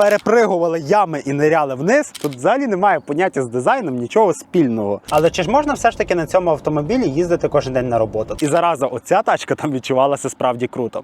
перепригували ями і ниряли вниз. Тут взагалі немає поняття з дизайном нічого спільного. Але чи ж можна все ж таки на цьому автомобілі їздити кожен день на роботу? І зараза, оця тачка там відчувалася справді круто.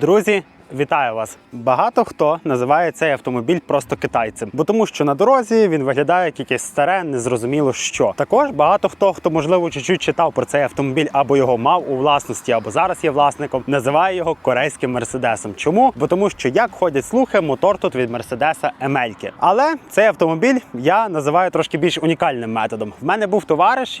Друзі, вітаю вас! Багато хто називає цей автомобіль просто китайцем, бо тому що на дорозі він виглядає як якесь старе, незрозуміло що. Також багато хто, хто можливо чуть-чуть читав про цей автомобіль або його мав у власності, або зараз є власником, називає його корейським мерседесом. Чому? Бо тому, що як ходять слухи, мотор тут від мерседеса Емельки. Але цей автомобіль я називаю трошки більш унікальним методом. В мене був товариш,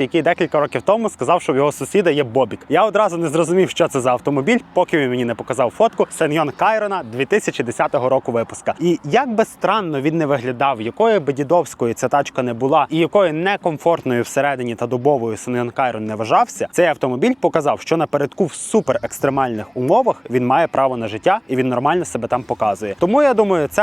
який декілька років тому сказав, що в його сусіда є Бобік. Я одразу не зрозумів, що це за автомобіль, поки він мені не показав фотку Сеньон Кайрона 2010 року випуска. І як би странно він не виглядав, якою би дідовською ця тачка не була, і якою некомфортною всередині та дубовою Сеньон Кайрон не вважався, цей автомобіль показав, що напередку в супер екстремальних умовах він має право на життя і він нормально себе там показує. Тому я думаю, це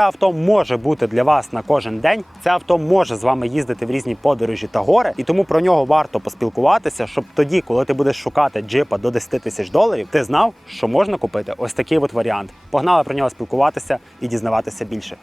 авто може бути для вас на кожен день. Це авто може з вами їздити в різні подорожі та гори, і тому про нього варто поспілкуватися, щоб тоді, коли ти будеш шукати джипа до 10 тисяч доларів, ти знав, що можна купити ось такий от варіант. Погнали про нього спілкуватися і дізнаватися більше.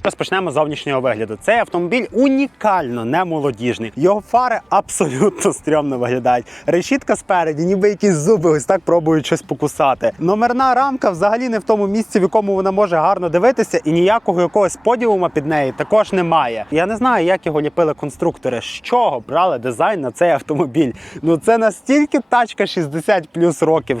Розпочнемо з зовнішнього вигляду. Цей автомобіль унікально не молодіжний. Його фари абсолютно стрьомно виглядають. Решітка спереді, ніби якісь зуби, ось так пробують щось покусати. Номерна рамка взагалі не в тому місці, в якому вона може гарно дивитися, і ніякого якогось подіума під неї також немає. Я не знаю, як його ліпили конструктори, з чого брали дизайн на цей автомобіль. Ну це настільки тачка 60 плюс років,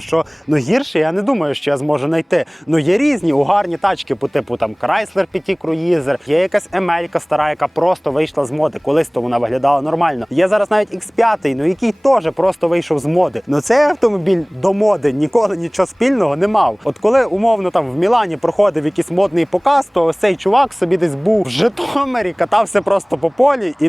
що ну гірше я не думаю, що я зможу знайти. Ну є різні угарні тачки по типу там Chrysler PT Cruiser, є якась Емелька стара, яка просто вийшла з моди. Колись то вона виглядала нормально. Є зараз навіть X5, ну який теж просто вийшов з моди. Ну цей автомобіль до моди ніколи нічого спільного не мав. От коли умовно там в Мілані проходив якийсь модний показ, то ось цей чувак собі десь був в Житомирі, катався просто по полі і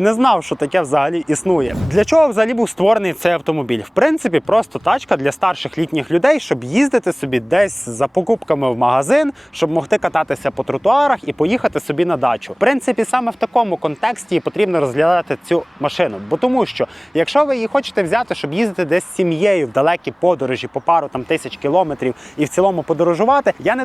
не знав, що таке взагалі існує. Для чого взагалі був створений цей автомобіль? В принципі, просто тачка для старших літніх людей, щоб їздити собі десь за покупками в магазин, щоб могти кататися по тротуарах і поїхати собі на дачу. В принципі, саме в такому контексті потрібно розглядати цю машину. Бо тому, що якщо ви її хочете взяти, щоб їздити десь з сім'єю в далекі подорожі по пару там тисяч кілометрів і в цілому подорожувати, я не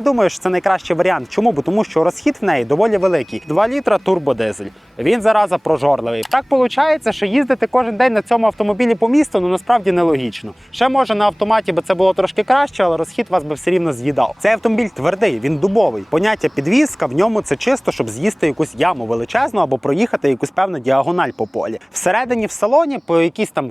думаю, що це найкращий варіант. Чому? Бо тому, що розхід в неї доволі великий. 2 літра турбодизель. Він зараза прожорливий. Так виходить, що їздити кожен день на цьому автомобілі по місту ну насправді нелогічно. Ще може на автоматі би це було трошки краще, але розхід вас би все рівно з'їдав. Цей автомобіль твердий, він дубовий. Поняття підвізка в ньому це чисто, щоб з'їсти якусь яму величезну або проїхати якусь певну діагональ по полі. Всередині в салоні по якийсь там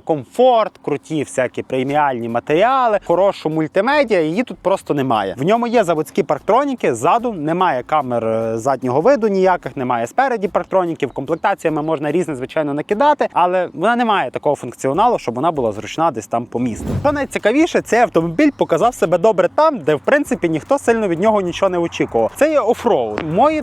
комфорт, круті всякі преміальні матеріали, хорошу мультимедіа. Її тут просто немає. В ньому є заводські парктроніки. Ззаду немає камер е, заднього виду ніяких, немає спереді парктроніків. Комплектаціями можна різне, звичайно, накидати, але вона не має такого функціоналу, щоб вона була зручна десь там по місту. Що найцікавіше, цей автомобіль показав себе добре там, де в принципі ніхто сильно від нього нічого не очікував. Це є офроуд. Мої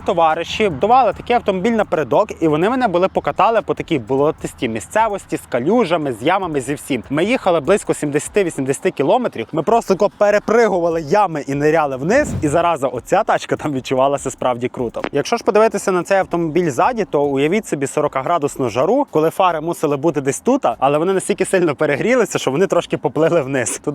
товариші давали такий автомобіль напередок, і вони мене були покатали по такій болотистій місцевості з калюжами, з ямами, зі всім. Ми їхали близько 70-80 кілометрів. Ми просто перепригували ями і ниряли вниз. І зараза, оця тачка там відчувалася справді круто. Якщо ж подивитися на цей автомобіль ззаді, то уявіть собі 40 градусну жару, коли фари мусили бути десь тут, але вони настільки сильно перегрілися, що вони трошки поплили вниз. Тут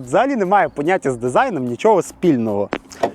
взагалі немає поняття з дизайном нічого спільного.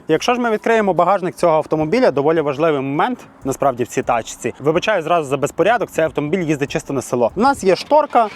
Якщо ж ми відкриємо багажник цього автомобіля, доволі важливий момент насправді в цій тачці. Вибачаю зразу за безпорядок. Цей автомобіль їздить чисто на село. У нас є шторка.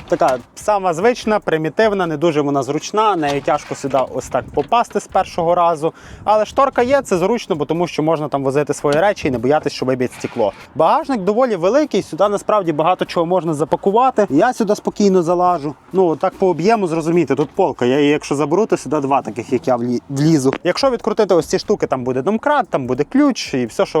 Така сама звична, примітивна, не дуже вона зручна. Нею тяжко сюди ось так попасти з першого разу. Але шторка є, це зручно, бо тому що можна там возити свої речі і не боятися, що виб'є стекло. Багажник доволі великий, сюди насправді багато чого можна запакувати. Я сюди спокійно залажу. Ну так по об'єму зрозуміти, тут полка. Я її, якщо заберу, то сюди два таких, як я влізу. Якщо відкрутити ось ці штуки, там буде домкрат, там буде ключ і все, що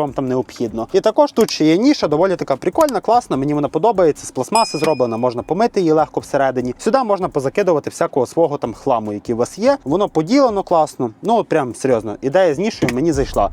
вам там необхідно. І також тут ще є ніша, доволі така прикольна, класна. Мені вона подобається. З пластмаси зроблена, можна помити її легко всередині. Сюди можна позакидувати всякого свого там хламу, який у вас є. Воно поділено класно. Ну от прям серйозно. Ідея з нішою мені зайшла.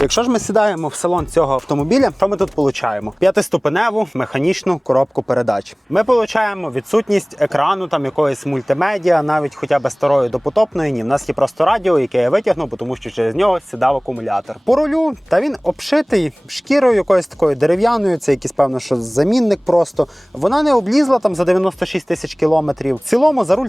Якщо ж ми сідаємо в салон цього автомобіля, що ми тут получаємо? П'ятиступеневу механічну коробку передач. Ми получаємо відсутність екрану, там якоїсь мультимедіа, навіть хоча б старої допотопної. Ні, в нас є просто радіо, яке я витягнув, тому що через нього сідав акумулятор. По рулю, та він обшитий шкірою якоюсь такою дерев'яною. Це якийсь певно, що замінник просто. Вона не облізла там за 96 тисяч кілометрів. В цілому за руль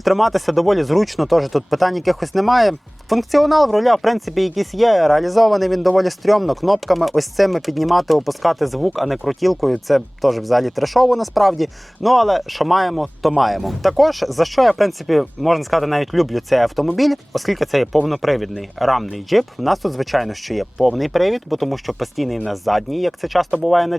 триматися доволі зручно. Теж тут питань якихось немає. Функціонал в руля, в принципі, якийсь є. Реалізований він доволі стрьомно. Кнопками ось цими піднімати, опускати звук, а не крутілкою. Це теж взагалі трешово насправді. Ну але що маємо, то маємо. Також за що я в принципі можна сказати, навіть люблю цей автомобіль, оскільки це є повнопривідний рамний джип. У нас тут, звичайно, що є повний привід, бо тому що постійний в нас задній, як це часто буває на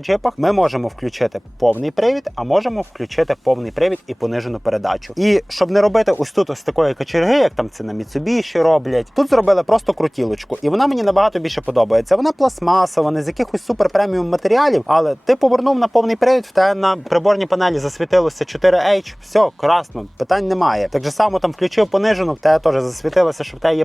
джипах. Ми можемо включити повний привід, а можемо включити повний привід і понижену передачу. І щоб не робити ось тут ось такої кочерги, як там це на Mitsubishi роблять. Тут зробили просто крутілочку, і вона мені набагато більше подобається. Вона пластмасова, не з якихось супер преміум матеріалів, але ти повернув на повний привід, в тебе на приборній панелі засвітилося 4H, все, красно, питань немає. Так же само там включив понижену, в тебе теж засвітилося, що в тебе є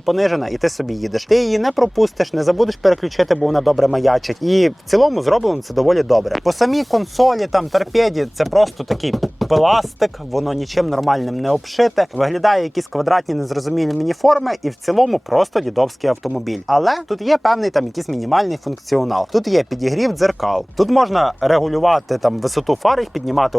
понижена, і ти собі їдеш. Ти її не пропустиш, не забудеш переключити, бо вона добре маячить. І в цілому зроблено це доволі добре. По самій консолі, там торпеді, це просто такий пластик, воно нічим нормальним не обшите. Виглядає якісь квадратні незрозумілі мені форми, і в цілому просто дідовський автомобіль. Але тут є певний там якийсь мінімальний функціонал. Тут є підігрів дзеркал. Тут можна регулювати там висоту фар, їх піднімати,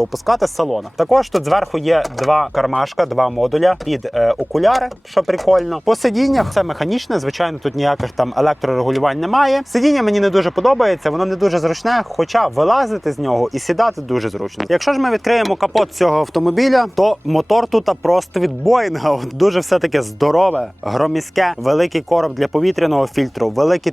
опускати з салона. Також тут зверху є два кармашка, два модуля під е, окуляри, що прикольно. По сидіннях це механічне, звичайно, тут ніяких там електрорегулювань немає. Сидіння мені не дуже подобається, воно не дуже зручне, хоча вилазити з нього і сідати дуже зручно. Якщо ж ми відкриємо капот цього автомобіля, то мотор тут просто від Боїнга. Дуже все таке здорове, громіське, великий короб для повітряного фільтру, великий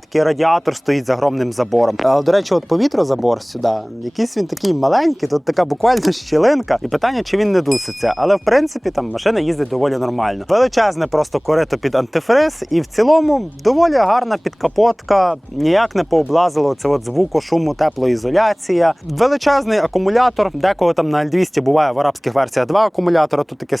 такий радіатор стоїть за огромним забором. Але до речі, от повітрозабор сюди, якийсь він такий маленький, тут така буквально щілинка. І питання, чи він не дуситься. Але в принципі там машина їздить доволі нормально. Величезне просто корито під антифриз, і в цілому доволі гарна підкапотка, ніяк не пооблазило це звуку, шуму, теплоізоляція. Величезний акумулятор. Декого там на L200 буває в арабських версіях два акумулятора. Тут таких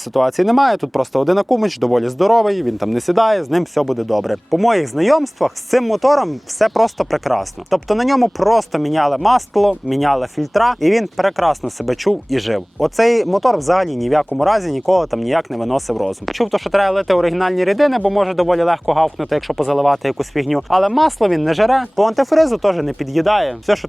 ситуацій немає. Тут просто один акумуч, доволі здоровий. Він там не сідає, з ним все буде добре. По моїх знайомствах з цим мотором все просто прекрасно. Тобто на ньому просто міняли масло, міняли фільтра, і він прекрасно себе чув і жив. Оцей мотор взагалі ні в якому разі ніколи там ніяк не виносив розум. Чув то, що треба лити оригінальні рідини, бо може доволі легко гавкнути, якщо позаливати якусь фігню. Але масло він не жере, по антифризу теж не під'їдає. Все, що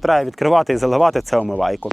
треба відкривати і заливати, це омивайку.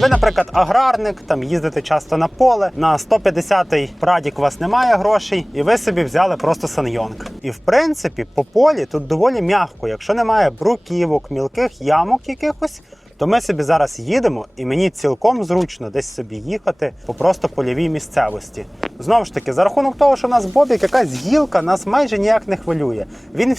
Ви, наприклад, аграрник, там їздите часто на поле. На 150-й прадік у вас немає грошей, і ви собі взяли просто санйонг. І в принципі, по полі тут доволі м'яко. Якщо немає бруківок, мілких ямок якихось. То ми собі зараз їдемо, і мені цілком зручно десь собі їхати по просто польовій місцевості. Знову ж таки, за рахунок того, що в нас Бобік, якась гілка нас майже ніяк не хвилює. Він в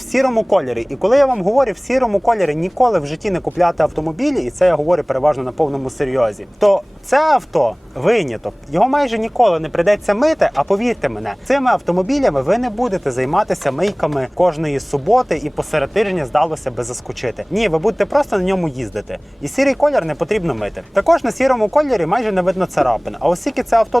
сірому кольорі. І коли я вам говорю в сірому кольорі ніколи в житті не купляти автомобілі, і це я говорю переважно на повному серйозі, то це авто виняток. Його майже ніколи не прийдеться мити. А повірте мене, цими автомобілями ви не будете займатися мийками кожної суботи і посеред тижня здалося би заскочити. Ні, ви будете просто на ньому їздити. І сірий колір не потрібно мити. Також на сірому кольорі майже не видно царапин. А оскільки це авто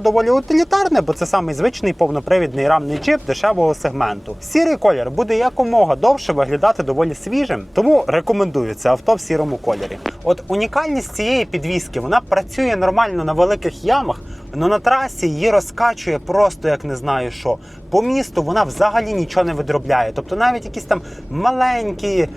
доволі утилітарне, бо це самий звичний повнопривідний рамний джип дешевого сегменту. Сірий колір буде якомога довше виглядати доволі свіжим, тому рекомендую це авто в сірому кольорі. От унікальність цієї підвіски вона працює нормально на великих ямах, але на трасі її розкачує просто як не знаю що. По місту вона взагалі нічого не видробляє. Тобто навіть якісь там маленькі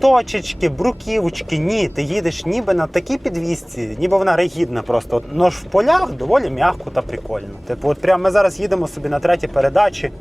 точечки, бруківочки, ні, ти їдеш ніби на такій підвісці, ніби вона ригідна просто. От, но ж в полях доволі м'яко та прикольно. Типу, от прямо ми зараз їдемо собі на третій передачі,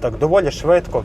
так доволі швидко.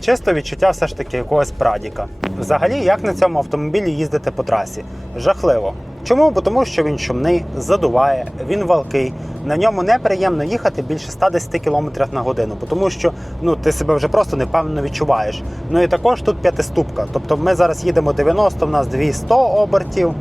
Чисто відчуття все ж таки якогось прадіка. Взагалі, як на цьому автомобілі їздити по трасі? Жахливо. Чому? Бо тому, що він шумний, задуває, він валкий. На ньому неприємно їхати більше 110 км на годину, тому що ну ти себе вже просто невпевнено відчуваєш. Ну і також тут п'ятиступка. Тобто ми зараз їдемо 90, в нас 200 обертів.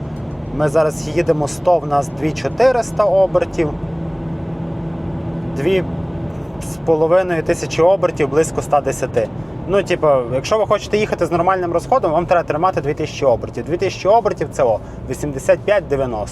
Ми зараз їдемо 100, в нас 2400 обертів. Дві з половиною тисячі обертів близько 110. Ну, типу, якщо ви хочете їхати з нормальним розходом, вам треба тримати 2000 обертів. 2000 обертів це о 85-90.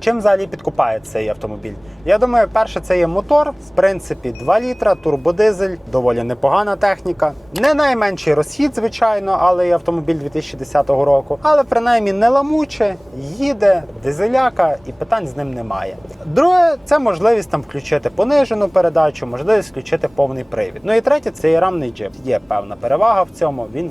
Чим взагалі підкупає цей автомобіль? Я думаю, перше, це є мотор, в принципі, 2 літра, турбодизель, доволі непогана техніка. Не найменший розхід, звичайно, але і автомобіль 2010 року. Але принаймні не ламуче, їде, дизеляка і питань з ним немає. Друге, це можливість там включити понижену передачу, можливість включити повний привід. Ну і третє, це є рамний джип. Є певна перевага в цьому, він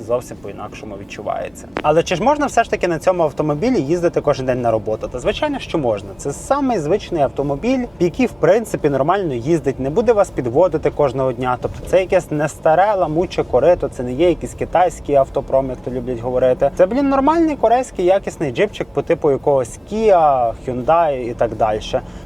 зовсім по-інакшому відчувається. Але чи ж можна все ж таки на цьому автомобілі їздити кожен день на роботу? Та звичайно, що можна. Це самий звичний автомобіль, який в принципі нормально їздить, не буде вас підводити кожного дня. Тобто це якесь не старе ламуче корито, це не є якийсь китайський автопром, як то люблять говорити. Це блін нормальний корейський якісний джипчик по типу якогось Kia, Hyundai і так далі.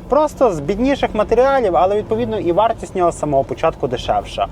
Просто з бідніших матеріалів, але відповідно і вартість нього з самого початку дешевша.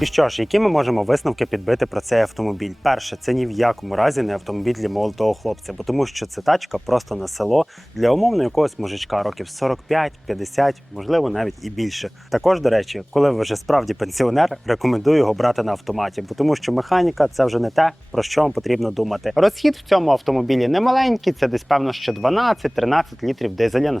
І що ж, які ми можемо висновки підбити про цей автомобіль? Перше, це ні в якому разі не автомобіль для молодого хлопця, бо тому що це тачка просто на село для умовно якогось мужичка років 45-50, можливо, навіть і більше. Також, до речі, коли ви вже справді пенсіонер, рекомендую його брати на автоматі, бо тому що механіка це вже не те, про що вам потрібно думати. Розхід в цьому автомобілі не маленький, це десь певно що 12-13 літрів дизеля на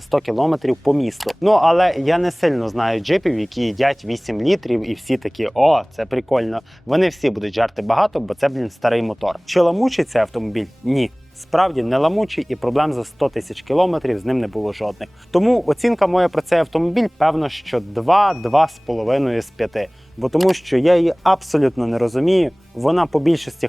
100 кілометрів по місту. Ну але я не сильно знаю джипів, які їдять 8 літрів, і всі такі о, це прикольно. Вони всі будуть жарти багато, бо це, блін, старий мотор. Чи ламучий цей автомобіль? Ні. Справді не ламучий і проблем за 100 тисяч кілометрів з ним не було жодних. Тому оцінка моя про цей автомобіль, певно, що 2-2,5 з 5. Бо тому що я її абсолютно не розумію. Вона по більшості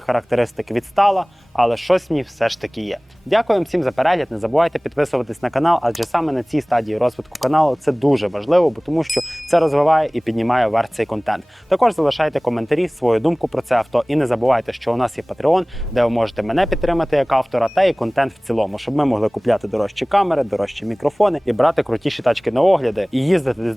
характеристик відстала, але щось в ній все ж таки є. Дякую всім за перегляд. Не забувайте підписуватись на канал, адже саме на цій стадії розвитку каналу це дуже важливо, бо тому що це розвиває і піднімає вверх цей контент. Також залишайте коментарі, свою думку про це авто, і не забувайте, що у нас є Patreon, де ви можете мене підтримати як автора, та і контент в цілому, щоб ми могли купляти дорожчі камери, дорожчі мікрофони і брати крутіші тачки на огляди і їздити десь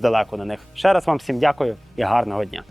далеко на них. Ще раз вам всім дякую і гарного дня.